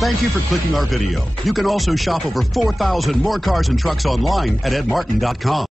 Thank you for clicking our video. You can also shop over 4,000 more cars and trucks online at edmartin.com.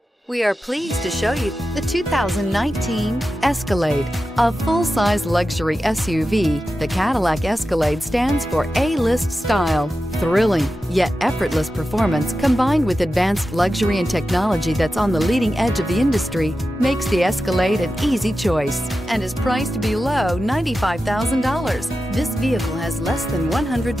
We are pleased to show you the 2019 Escalade. A full-size luxury SUV, the Cadillac Escalade stands for A-list style, thrilling yet effortless performance combined with advanced luxury and technology that's on the leading edge of the industry makes the Escalade an easy choice and is priced below $95,000. This vehicle has less than 100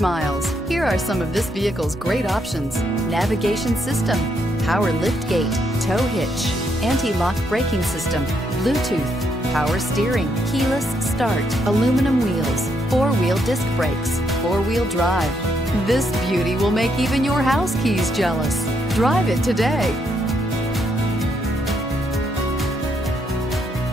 miles. Here are some of this vehicle's great options. Navigation system, power lift gate, tow hitch, anti-lock braking system, Bluetooth, power steering, keyless start, aluminum wheels, four-wheel disc brakes, four-wheel drive. This beauty will make even your house keys jealous. Drive it today.